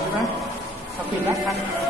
ใช่ไหมทำผิดแล้วครับ